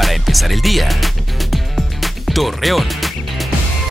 Para empezar el día. Torreón.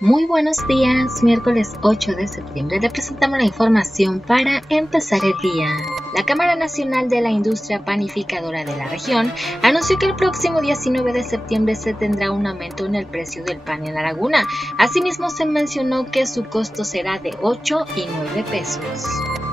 Muy buenos días, miércoles 8 de septiembre le presentamos la información para empezar el día. La Cámara Nacional de la Industria Panificadora de la región anunció que el próximo 19 de septiembre se tendrá un aumento en el precio del pan en la laguna. Asimismo se mencionó que su costo será de 8 y 9 pesos.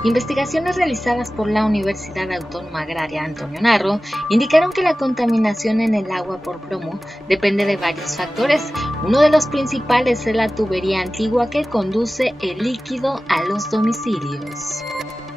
Investigaciones realizadas por la Universidad Autónoma Agraria Antonio Narro indicaron que la contaminación en el agua por plomo depende de varios factores. Uno de los principales es la tubería antigua que conduce el líquido a los domicilios.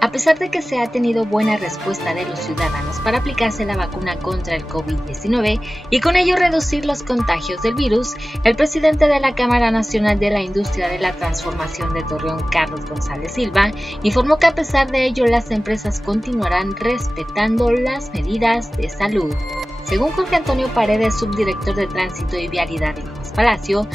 A pesar de que se ha tenido buena respuesta de los ciudadanos para aplicarse la vacuna contra el COVID-19 y con ello reducir los contagios del virus, el presidente de la Cámara Nacional de la Industria de la Transformación de Torreón, Carlos González Silva, informó que a pesar de ello las empresas continuarán respetando las medidas de salud. Según Jorge Antonio Paredes, subdirector de Tránsito y Vialidad en Palacio,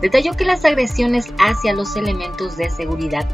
detalló que las agresiones hacia los elementos de seguridad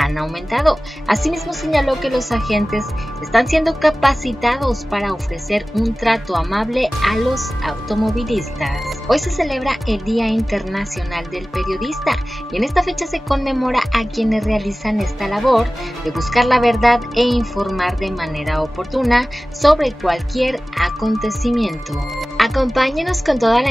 han aumentado. Asimismo señaló que los agentes están siendo capacitados para ofrecer un trato amable a los automovilistas. Hoy se celebra el Día Internacional del Periodista y en esta fecha se conmemora a quienes realizan esta labor de buscar la verdad e informar de manera oportuna sobre cualquier acontecimiento. Acompáñenos con toda la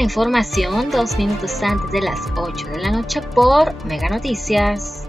información dos minutos antes de las 8 de la noche por Mega Noticias.